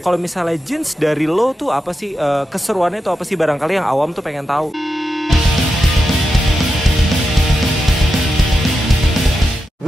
kalau misalnya jeans dari lo tuh apa sih eh, keseruannya tuh apa sih? Barangkali yang awam tuh pengen tahu.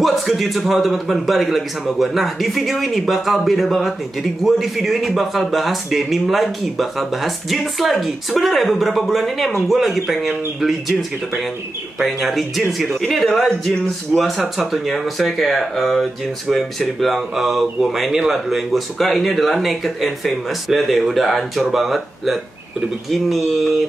What's good YouTube, halo teman-teman, balik lagi sama gue Nah, di video ini bakal beda banget nih. Jadi gue di video ini bakal bahas denim lagi Bakal bahas jeans lagi. Sebenarnya beberapa bulan ini emang gue lagi pengen beli jeans gitu Pengen pengen nyari jeans gitu. Ini adalah jeans gue satu-satunya. Maksudnya kayak eh, jeans gue yang bisa dibilang eh, gue mainin lah dulu yang gue suka. Ini adalah Naked and Famous. Lihat deh, udah ancur banget. Lihat udah begini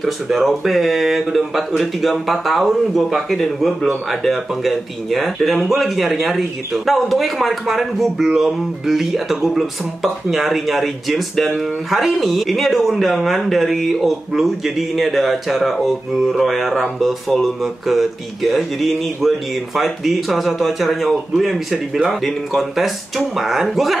terus udah robek udah empat udah tiga empat tahun gue pakai dan gue belum ada penggantinya. Dan emang gue lagi nyari nyari gitu. Nah untungnya kemarin kemarin gue belum beli atau gue belum sempet nyari nyari jeans. Dan hari ini ini ada undangan dari Old Blue. Jadi ini ada acara Old Blue Royal Rumble volume ketiga. Jadi ini gue di invite di salah satu acaranya Old Blue yang bisa dibilang denim contest. Cuman gue kan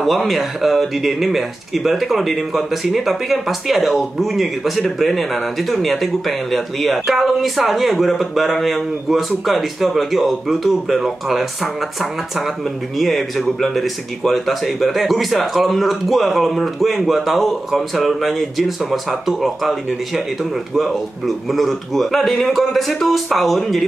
awam ya eh, di denim ya. Ibaratnya kalau denim contest ini tapi kan pasti ada Old Blue nya gitu. Pasti ada brandnya nah nanti tuh niatnya gue pengen lihat-lihat. Kalau misalnya gue dapet barang yang gue suka di situ apalagi Old Blue tuh brand lokal yang sangat sangat sangat mendunia ya bisa gue bilang dari segi kualitasnya. Ibaratnya gue bisa kalau menurut gue kalau menurut gue yang gue tahu kalau misalnya lu nanya jeans nomor satu lokal di Indonesia itu menurut gue Old Blue. Menurut gue nah denim contest itu setahun jadi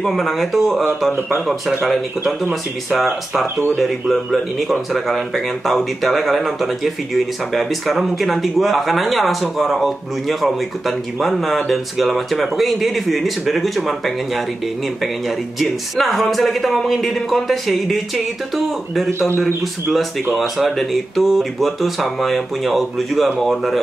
pemenangnya tuh eh, tahun depan kalau misalnya kalian ikutan tuh masih bisa start tuh dari bulan-bulan ini. Kalau misalnya kalian pengen tahu detailnya kalian nonton aja video ini sampai habis karena mungkin nanti gue akan nanya langsung ke orang Old Blue-nya kalau mau ikutan gimana dan segala macam ya. Pokoknya intinya di video ini sebenarnya gue cuma pengen nyari denim pengen nyari jeans. Nah kalau misalnya kita ngomongin denim kontes ya IDC itu tuh dari tahun 2011 deh kalau nggak salah. Dan itu dibuat tuh sama yang punya Old Blue juga sama ownernya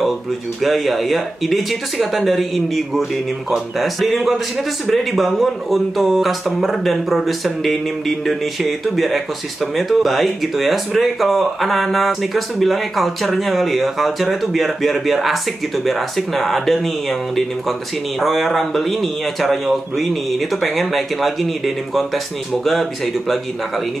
Old Blue juga. Ya ya. IDC itu singkatan dari Indigo Denim Contest. Denim contest ini tuh sebenarnya dibangun untuk customer dan produsen denim di Indonesia itu biar ekosistemnya tuh baik gitu ya. Sebenarnya kalau anak-anak sneakers tuh bilangnya culture-nya kali ya. Culture-nya tuh biar biar biar asik gitu biar asik. Nah ada nih yang denim kontes ini. Royal Rumble ini acaranya Old Blue ini ini tuh pengen naikin lagi nih denim kontes nih. Semoga bisa hidup lagi. Nah kali ini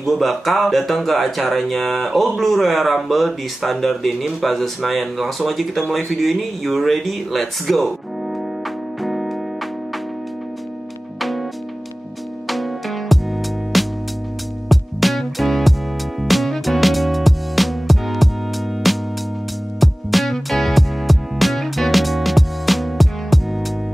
gue bakal datang ke acaranya Old Blue Royal Rumble di Standar Denim Plaza Senayan. Langsung aja kita mulai video ini. You ready? Let's go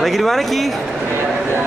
lagi di mana Ki?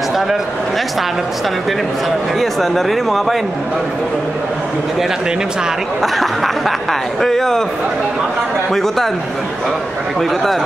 Standar eh standar standar denim standar denim iya standar ini mau ngapain jadi anak denim sehari Hei yo, mau ikutan? Mau ikutan?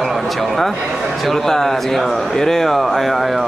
Hah? Ikutan, yo. Yaudah yo, ayo ayo.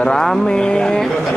Rame,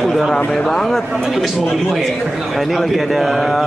udah rame banget. Nah ini lagi ada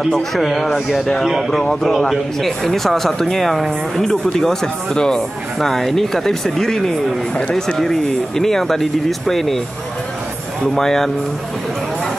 talk show ya, lagi ada ngobrol-ngobrol lah. Ini, ini salah satunya yang ini 23 os ya? Betul. Nah ini katanya bisa diri nih, katanya bisa diri. Ini yang tadi di display nih, lumayan.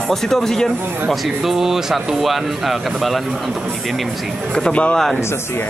Os itu apa sih Jan? Pos itu satuan eh, ketebalan untuk di denim sih. Ketebalan. Di ounces, ya.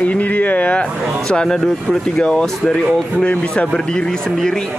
Ini dia ya, celana 23 oz dari Old Blue yang bisa berdiri sendiri.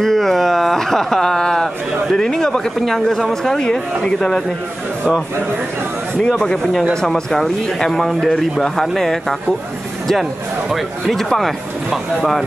Wah. Dan ini nggak pakai penyangga sama sekali ya. Ini kita lihat nih. Oh. Ini nggak pakai penyangga sama sekali, emang dari bahannya ya kaku. Jan, Oke, ini Jepang ya? Jepang. Bahan.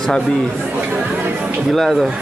Sabi. Gila tuh.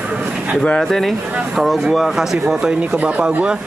Ibaratnya nih, kalau gua kasih foto ini ke bapak gua,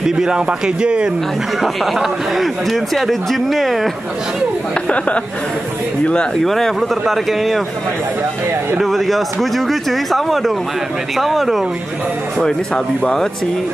dibilang pakai jin. jin sih ada jinnya. Gila, gimana ya? Lu tertarik yang ini ya? Udah bertiga, gue juga cuy, sama dong. Sama dong. Wah ini sabi banget sih.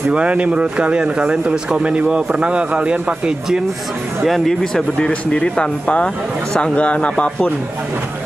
Gimana nih menurut kalian? Kalian tulis komen di bawah. Pernah nggak kalian pakai jeans yang dia bisa berdiri sendiri tanpa sanggaan apa pun?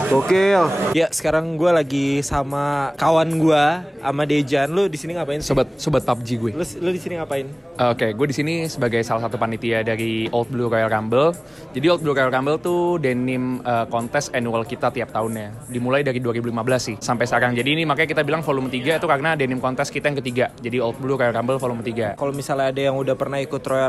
Gokil. Ya sekarang gue lagi sama kawan gue, sama Dejan. Lu di sini ngapain? sih? Sobat sobat PUBG gue. Lu, lu di sini ngapain? Oke, gue di sini sebagai salah satu panitia dari Old Blue Royal Rumble. Jadi Old Blue Royal Rumble tuh denim kontes annual kita tiap tahunnya. Dimulai dari 2015 sih sampai sekarang. Jadi ini makanya kita bilang volume 3 itu karena denim kontes kita yang ketiga. Jadi Old Blue Royal Rumble volume 3. Kalau misalnya ada yang udah pernah ikut Royal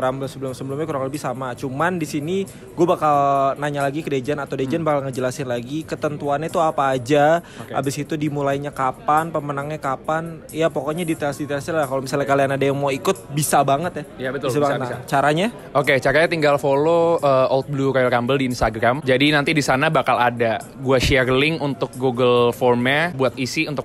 Rumble sebelum-sebelumnya kurang lebih sama. Cuman di sini gue bakal nanya lagi ke Dejan atau Dejan bakal ngejelasin lagi ketentuan ketentuannya itu apa aja, abis itu dimulainya kapan, pemenangnya kapan, ya pokoknya details-detailsnya lah. Kalau misalnya kalian ada yang mau ikut, bisa banget ya. Iya, betul, Bisa, bisa, banget. bisa. Nah, caranya? Oke, caranya tinggal follow uh, Old Blue Royal Rumble di Instagram. Jadi nanti di sana bakal ada gua share link untuk Google Formnya buat isi untuk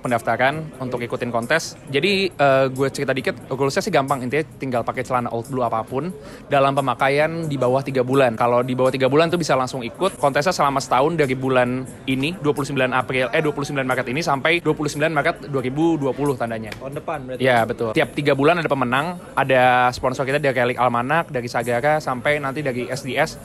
pendaftaran untuk ikutin kontes. Jadi uh, gue cerita dikit, sih gampang intinya tinggal pakai celana Old Blue apa pun dalam pemakaian di bawah tiga bulan. Kalau di bawah tiga bulan tuh bisa langsung ikut kontesnya selama setahun dari bulan ini 29 April eh 29 Maret ini sampai 29 Maret 2020 tandanya. Tahun depan berarti. Ya betul. Tiap tiga bulan ada pemenang, ada sponsor kita dari Relik Almanak, dari Sagara, sampai nanti dari SDS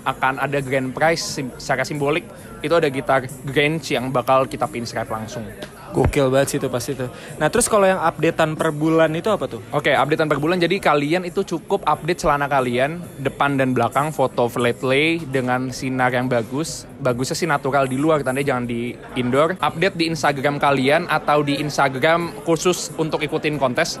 akan ada grand prize sim- secara simbolik. Itu ada gitar Grange yang bakal kita pinstripe langsung. Gokil banget sih itu pasti itu. Nah terus kalau yang updatean per bulan itu apa tuh? Oke, updatean per bulan. Jadi kalian itu cukup update celana kalian depan dan belakang foto flat lay dengan sinar yang bagus. Bagusnya sih natural di luar, tandanya jangan di indoor. Update di Instagram kalian atau di Instagram khusus untuk ikutin kontes.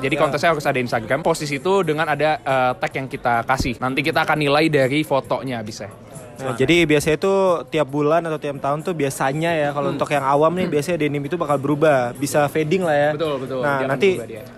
Jadi kontesnya harus ada Instagram. Posisi itu dengan ada eh, tag yang kita kasih. Nanti kita akan nilai dari fotonya bisa. Nah, jadi biasanya itu tiap bulan atau tiap tahun tuh biasanya ya kalau untuk yang awam nih biasanya denim itu bakal berubah, bisa fading lah ya. Betul, betul. Nah, Dia nanti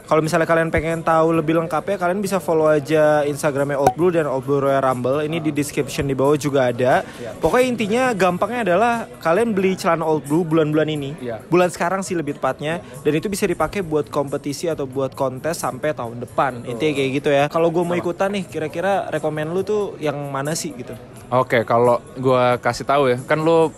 kalau misalnya kalian pengen tahu lebih lengkapnya kalian bisa follow aja Instagramnya Old Blue dan Old Blue Royal Rumble. Ini di description di bawah juga ada. Pokoknya intinya gampangnya adalah kalian beli celana Old Blue bulan-bulan ini. Iya. Bulan sekarang sih lebih tepatnya dan itu bisa dipakai buat kompetisi atau buat kontes sampai tahun depan. Intinya kayak gitu ya. Kalau gue mau ikutan nih kira-kira rekomend lu tuh yang mana sih gitu? Oke, kalau gua kasih tahu ya, kan lu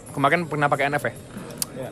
kemarin pernah pakai NF ya?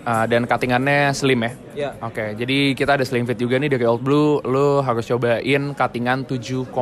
Ah, dan cuttingannya slim ya? Ya. Oke, jadi kita ada slim fit juga nih dari Old Blue. Lu harus cobain cuttingan 7,75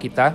kita.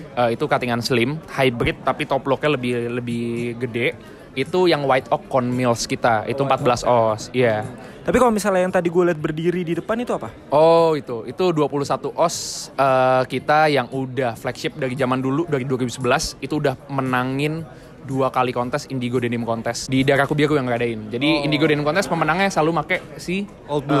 Eh, itu cuttingan slim, hybrid tapi top locknya lebih lebih gede. Itu yang white oak con mills kita, itu 14 os. Iya. Tapi kalau misalnya yang tadi gue liat berdiri di depan itu apa? Oh itu, itu 21 os eh, kita yang udah flagship dari zaman dulu dari 2011 itu udah menangin dua kali kontes Indigo Denim Kontes di Daraku Biru yang ngadain. Jadi Indigo Denim Kontes pemenangnya selalu make si Old Blue.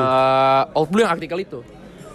eh, Old Blue yang artikel itu.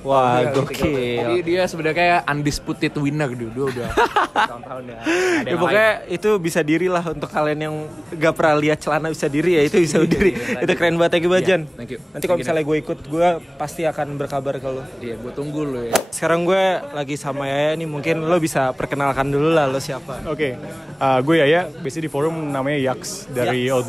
Wah, Dia artikel. Jadi gokil. dia sebenarnya undisputed winner dulu Dia udah tahun-tahun ya. Ya pokoknya lain. itu bisa diri lah untuk kalian yang gak pernah lihat celana bisa diri ya itu bisa diri. itu keren banget ya Bajan. Iya, thank you. Nanti kalau misalnya gue ikut gue pasti akan berkabar ke lo. Iya, gue tunggu lu ya. Sekarang gue lagi sama Yaya nih mungkin lo bisa perkenalkan dulu lah lo siapa. Oke, uh, gue Yaya, biasanya di forum namanya Yax dari Old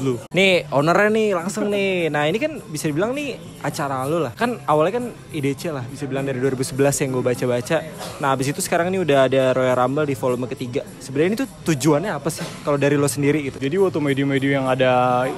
Blue. Nih ownernya nih langsung nih. Nah ini kan bisa dibilang nih acara lo lah. Kan awalnya kan IDC lah bisa bilang dari 2011 yang gue baca-baca. Nah abis itu sekarang ini udah ada Royal Rumble di volume ketiga. Sebenarnya ini tuh tujuannya apa sih kalau dari lo sendiri gitu? Jadi waktu media-media yang ada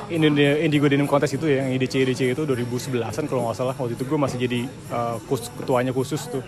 Indi- Indigo Denim Contest itu ya, yang IDC IDC itu 2011an kalau nggak salah. Waktu itu gue masih jadi uh, kus- ketuanya khusus tuh.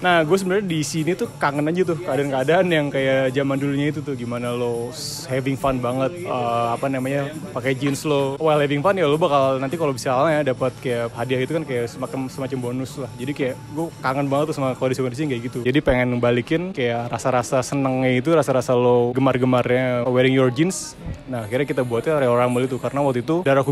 Nah, gue sebenarnya di sini tuh kangen aja tuh keadaan-keadaan yang kayak zaman dulunya itu tuh gimana lo having fun banget uh, apa namanya pakai jeans lo. While having fun ya lo bakal nanti kalau misalnya dapat kayak hadiah itu kan kayak semacam semacam bonus lah. Jadi kayak gue kangen banget tuh sama kondisi-kondisi kayak gitu. Jadi pengen balikin kayak rasa-rasa senengnya itu, rasa-rasa lo gemar-gemarnya wearing your jeans. Nah, akhirnya kita buatnya Royal Rumble itu karena waktu itu darahku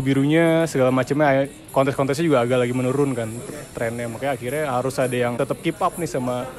birunya segala macamnya kontes-kontesnya juga agak lagi menurun kan trennya. Makanya akhirnya harus ada yang tetap keep up nih sama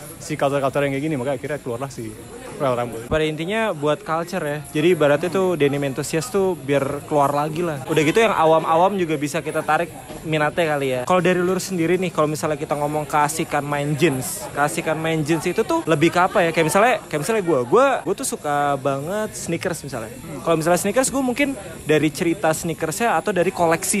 si culture-culture yang kayak gini. Makanya akhirnya keluarlah si Royal Rumble. Pada intinya buat culture ya. Jadi ibaratnya tuh denim enthusiast tuh biar keluar lagi lah. Udah gitu yang awam-awam juga bisa kita tarik minatnya kali ya. Kalau dari lu sendiri nih, kalau misalnya kita ngomong keasikan main jeans, keasikan main jeans itu tuh lebih ke apa ya? Kayak misalnya, kayak misalnya gue, gue, gue tuh suka banget sneakers misalnya. Kalau misalnya sneakers gue mungkin dari cerita sneakersnya atau dari koleksi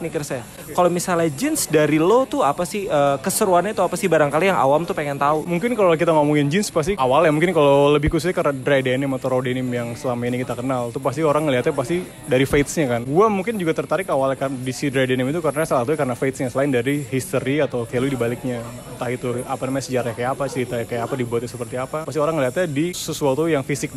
sneakersnya. Kalau misalnya jeans dari lo tuh apa sih eh, keseruannya tuh apa sih barangkali yang awam tuh pengen tahu. Mungkin kalau kita ngomongin jeans pasti awal ya mungkin kalau lebih khususnya karena dry denim atau raw denim yang selama ini kita kenal tuh pasti orang ngelihatnya pasti dari fades-nya kan. Gua mungkin juga tertarik awalnya kan di si dry denim itu karena salah satunya karena fades-nya selain dari history atau value di baliknya. Entah itu apa namanya sejarah kayak apa, cerita kayak apa, dibuatnya seperti apa. Pasti orang ngelihatnya di sesuatu yang fisik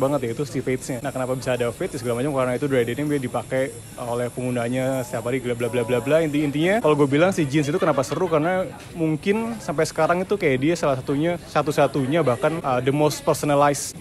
banget yaitu si fades-nya. Nah, kenapa bisa ada fade segala macam karena itu dry denim dia dipakai oleh penggunanya setiap hari bla bla bla bla bla. Inti intinya kalau gue bilang si jeans itu kenapa seru karena mungkin sampai sekarang itu kayak dia salah satunya satu-satunya bahkan uh, the most personalized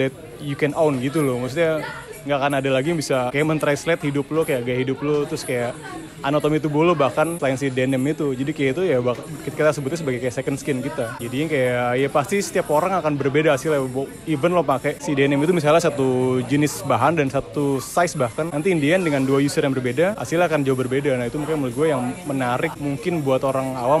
that you can own gitu loh. Maksudnya nggak akan ada lagi yang bisa kayak mentranslate hidup lo kayak gaya hidup lo terus kayak anatomi tubuh lo bahkan selain si denim itu jadi kayak itu ya bak- kita sebutnya sebagai kayak second skin kita. Jadi kayak ya pasti setiap orang akan berbeda hasilnya even lo pakai si denim itu misalnya satu jenis bahan dan satu size bahkan nanti Indian dengan dua user yang berbeda hasilnya akan jauh berbeda. Nah itu mungkin menurut gue yang menarik mungkin buat orang awam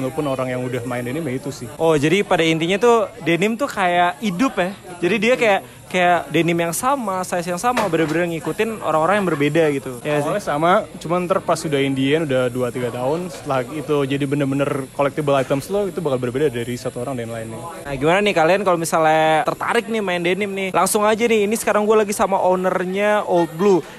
maupun orang yang udah main denim ya itu sih. Oh, jadi pada intinya tuh denim tuh kayak hidup ya. Jadi dia kayak kayak denim yang sama, size yang sama, bener-bener ngikutin orang-orang yang berbeda gitu. Ya sih? Awalnya sama, cuman ntar pas sudah Indian udah 2-3 tahun setelah itu jadi bener-bener collectible items lo itu bakal berbeda dari satu orang dan lainnya. Nah, gimana nih kalian kalau misalnya tertarik nih main denim nih? Langsung aja nih, ini sekarang gue lagi sama ownernya Old Blue.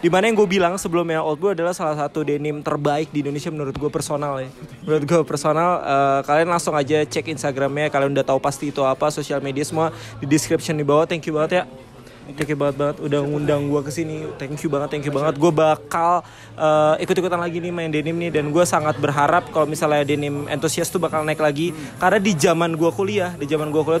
Di mana yang gue bilang sebelumnya Old Blue adalah salah satu denim terbaik di Indonesia menurut gue personal ya. Menurut gue personal, eh, kalian langsung aja cek Instagramnya. Kalian udah tahu pasti itu apa, sosial media semua di description di bawah. Thank you banget ya. Thank you banget banget udah ngundang gue ke sini. Thank you banget, thank you banget. Gue bakal eh, ikut-ikutan lagi nih main denim nih dan gue sangat berharap kalau misalnya denim entusias tuh bakal naik lagi. Karena di zaman gue kuliah, di zaman gue kuliah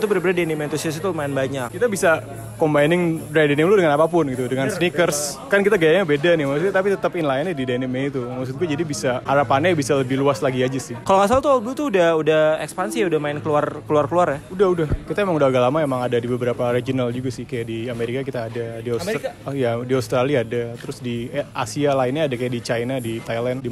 tuh bener-bener denim entusias itu lumayan banyak. Kita bisa combining dry denim lu dengan apa pun gitu, dengan sneakers. Kan kita gayanya beda nih maksudnya tapi tetap inline di denimnya itu. Maksud gue jadi bisa harapannya bisa lebih luas lagi aja sih. Kalau nggak salah tuh Blue tuh udah udah ekspansi ya, udah main keluar keluar keluar ya. Udah udah, kita emang udah agak lama emang ada di beberapa regional juga sih kayak di Amerika kita ada di Australia, oh iya di Australia ada, terus di eh, Asia lainnya ada kayak di China, di Thailand, di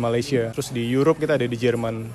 Malaysia, terus di Europe kita ada di Jerman.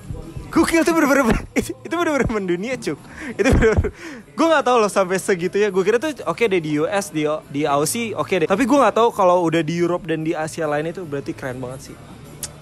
Gokil tuh bener-bener itu, itu bener-bener mendunia cuk. Itu bener-bener gue nggak tahu loh sampai segitu ya. Gue kira tuh oke deh di US di di Aussie oke deh. Tapi gue nggak tahu kalau udah di Europe dan di Asia lain itu berarti keren banget sih.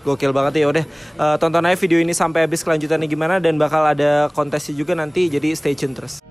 Gokil banget ya udah Eh, tonton aja video ini sampai habis kelanjutannya gimana dan bakal ada kontesnya juga nanti jadi stay tune terus.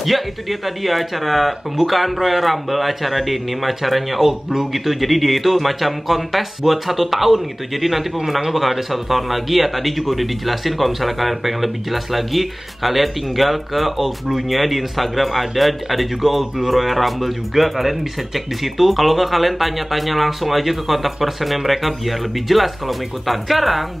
Ya itu dia tadi ya acara pembukaan Royal Rumble acara denim acaranya Old Blue gitu. Jadi dia itu macam kontes buat satu tahun gitu. Jadi nanti pemenangnya bakal ada satu tahun lagi. Ya tadi juga udah dijelasin kalau misalnya kalian pengen lebih jelas lagi kalian tinggal ke Old Blue-nya di Instagram ada. Ada juga Old Blue Royal Rumble juga. Kalian bisa cek di situ. Kalau nggak kalian tanya-tanya langsung aja ke kontak personnya mereka biar lebih jelas kalau mau ikutan. Sekarang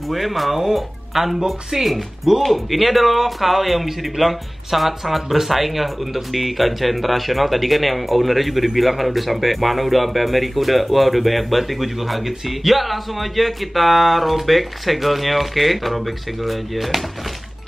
gue mau unboxing. Boom. Ini adalah lokal yang bisa dibilang sangat-sangat bersaing ya untuk di kancah internasional. Tadi kan yang ownernya juga dibilang kan udah sampai mana udah sampai Amerika udah wah udah banyak banget gue juga kaget sih. Ya langsung aja kita robek segelnya oke. Kita robek segel aja.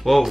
Wow.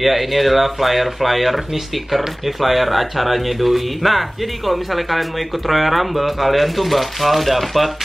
Ya ini adalah flyer-flyer, ini stiker, ini flyer acaranya Doi. Nah, jadi kalau misalnya kalian mau ikut Royal Rumble, kalian tuh bakal dapat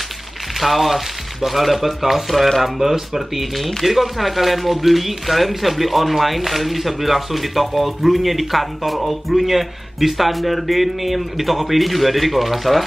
kaos bakal dapat kaos Royal Rumble seperti ini. Jadi kalau misalnya kalian mau beli, kalian bisa beli online, kalian bisa beli langsung di toko Old Blue-nya, di kantor Old Blue-nya, di Standar Denim, di Tokopedia juga ada di kalau nggak salah.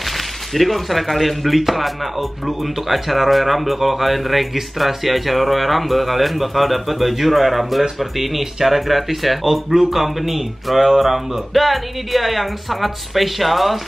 Jadi kalau misalnya kalian beli celana Old Blue untuk acara Royal Rumble, kalau kalian registrasi acara Royal Rumble, kalian bakal dapat baju Royal Rumble seperti ini secara gratis ya. Old Blue Company Royal Rumble. Dan ini dia yang sangat spesial.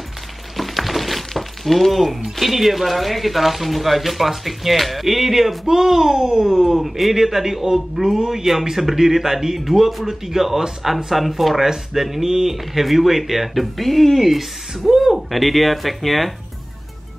Boom. Ini dia barangnya, kita langsung buka aja plastiknya ya. Ini dia, boom. Ini dia tadi Old Blue yang bisa berdiri tadi 23 oz Ansan Forest dan ini heavyweight ya. The Beast. Woo. Nah, dia tagnya.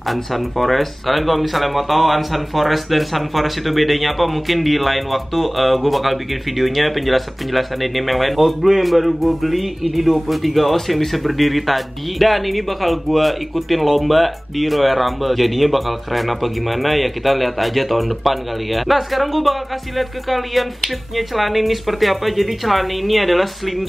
Ansan Forest. Kalian kalau misalnya mau tahu Ansan Forest dan Sun Forest itu bedanya apa, mungkin di lain waktu gue bakal bikin videonya penjelasan-penjelasan denim yang lain. Old Blue yang baru gue beli ini 23 oz yang bisa berdiri tadi dan ini bakal gue ikutin lomba di Royal Rumble. Jadinya bakal keren apa gimana ya kita lihat aja tahun depan kali ya. Nah sekarang gue bakal kasih lihat ke kalian fitnya celana ini seperti apa. Jadi celana ini adalah slim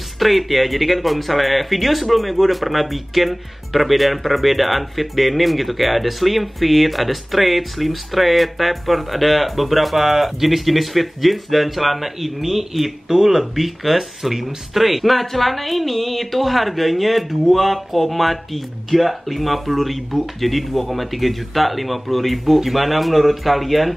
straight ya. Jadi kan kalau misalnya video sebelumnya gue udah pernah bikin perbedaan-perbedaan fit denim gitu kayak ada slim fit, ada straight, slim straight, tapered, ada beberapa jenis-jenis fit jeans dan celana ini itu lebih ke slim straight. Nah, celana ini itu harganya 2,350 ribu Jadi 2,3 juta 50 ribu Gimana menurut kalian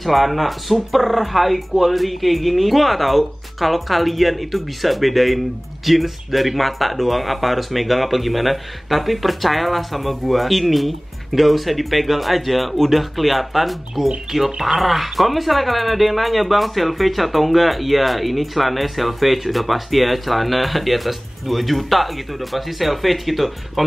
celana super high quality kayak gini? Gue gak tahu kalau kalian itu bisa bedain jeans dari mata doang apa harus megang apa gimana tapi percayalah sama gua ini nggak usah dipegang aja udah kelihatan gokil parah. Kalau misalnya kalian ada yang nanya bang selvage atau enggak? Ya ini celananya selvage udah pasti ya celana di atas 2 juta gitu udah pasti salvage gitu. Kalau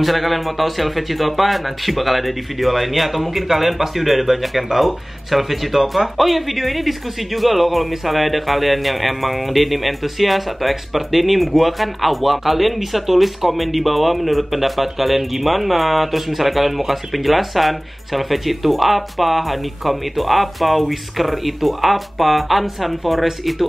misalnya kalian mau tahu salvage itu apa nanti bakal ada di video lainnya atau mungkin kalian pasti udah ada banyak yang tahu salvage itu apa. Oh ya video ini diskusi juga loh kalau misalnya ada kalian yang emang denim entusias atau expert denim gua kan awam. Kalian bisa tulis komen di bawah menurut pendapat kalian gimana terus misalnya kalian mau kasih penjelasan salvage itu apa honeycomb itu apa whisker itu apa unsun forest itu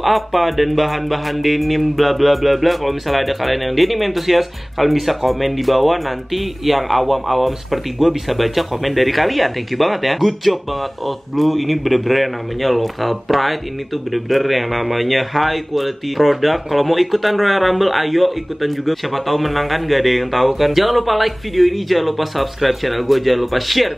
apa dan bahan-bahan denim bla bla bla bla. Kalau misalnya ada kalian yang denim entusias kalian bisa komen di bawah nanti yang awam-awam seperti gue bisa baca komen dari kalian. Thank you banget ya. Good job banget Old Blue. Ini bener-bener yang namanya local pride. Ini tuh bener-bener yang namanya high quality product. Kalau mau ikutan Royal Rumble ayo ikutan juga. Siapa tahu menang kan gak ada yang tahu kan. Jangan lupa like video ini jangan lupa subscribe channel gue jangan lupa share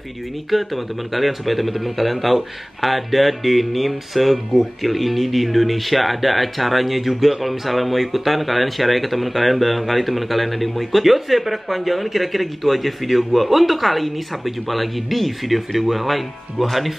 video ini ke teman-teman kalian supaya teman-teman kalian tahu ada denim segokil ini di Indonesia. Ada acaranya juga. Kalau misalnya mau ikutan kalian share aja ke teman kalian barangkali teman kalian ada yang mau ikut. Yuk saya kepanjangan kira-kira gitu aja video gue untuk kali ini sampai jumpa lagi di video-video gue yang lain. Gue Hanif.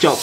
Job